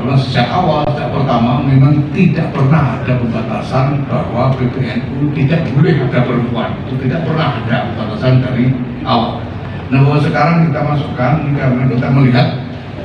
Karena sejak awal sejak pertama memang tidak pernah ada pembatasan bahwa PBNU tidak boleh ada perempuan. Itu tidak pernah ada pembatasan dari awal. Nah bahwa sekarang kita masukkan karena kita melihat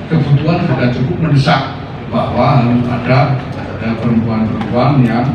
kebutuhan sudah cukup mendesak bahwa harus ada ada perempuan-perempuan yang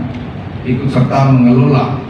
ikut serta mengelola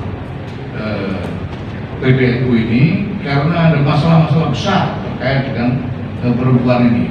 eh, PBNU ini karena ada masalah-masalah besar terkait dengan eh, perempuan ini